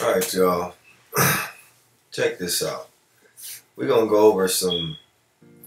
All right, y'all. Check this out. We're gonna go over some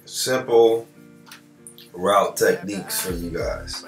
simple route techniques for you guys.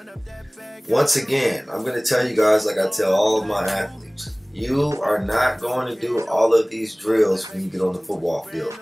Once again, I'm gonna tell you guys, like I tell all of my athletes, you are not going to do all of these drills when you get on the football field.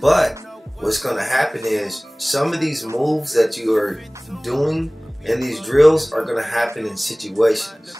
But what's gonna happen is some of these moves that you are doing in these drills are gonna happen in situations.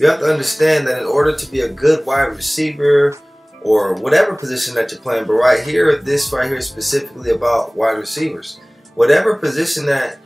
You have to understand that in order to be a good wide receiver or whatever position that you're playing, but right here, this right here is specifically about wide receivers. Whatever position that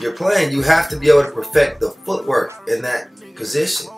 you're playing, you have to be able to perfect the footwork in that position.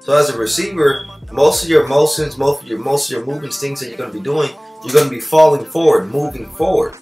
So as a receiver, most of your motions, most of your most of your movements, things that you're going to be doing, you're going to be falling forward, moving forward.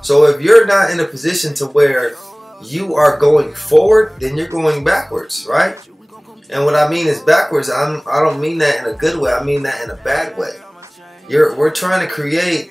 So if you're not in a position to where you are going forward, then you're going backwards, right? And what I mean is backwards. I'm, I don't mean that in a good way. I mean that in a bad way. You're, we're trying to create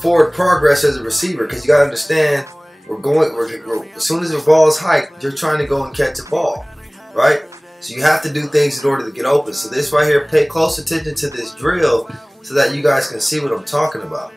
forward progress as a receiver because you got to understand we're going. We're, we're, as soon as the ball is hiked, you're trying to go and catch a ball, right? So you have to do things in order to get open. So this right here, pay close attention to this drill so that you guys can see what I'm talking about.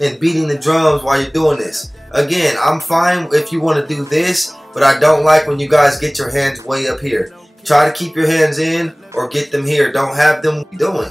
And beating the drums while you're doing this. Again, I'm fine if you want to do this, but I don't like when you guys get your hands way up here. Try to keep your hands in or get them here. Don't have them doing.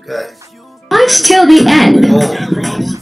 Okay. Watch till the end.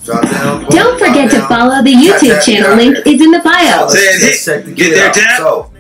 Drop down. Boom. Don't forget Drop to follow the YouTube tap, channel tap. link is in the bio. Let's, let's check the get get there, out. tap. So,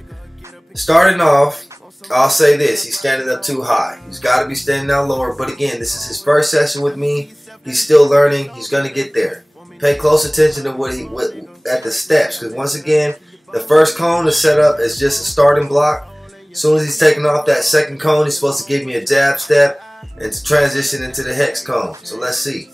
starting off, I'll say this: he's standing up too high. He's got to be standing down lower. But again, this is his first session with me. He's still learning. He's gonna get there. Pay close attention to what he what, at the steps, because once again, the first cone is set up as just a starting block. As soon as he's taking off that second cone, he's supposed to give me a jab step and to transition into the hex cone. So let's see.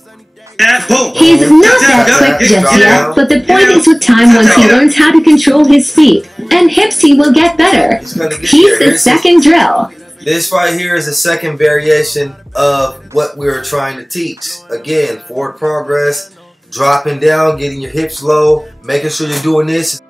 He's not that quick just yet, but the point is with time once he learns how to control his feet and hips he will get better. He's get He's the Here's his- second drill. This right here is a second variation of what we were trying to teach. Again, forward progress, dropping down, getting your hips low, making sure you're doing this.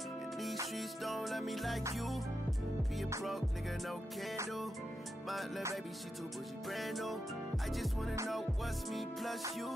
She too bougie, brand new. I just wanna know what's me plus you.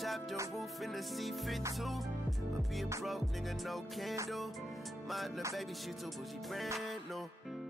Chop the roof in the sea fit too. But be a broke nigga, no candle. My little baby, she too bougie, brand new.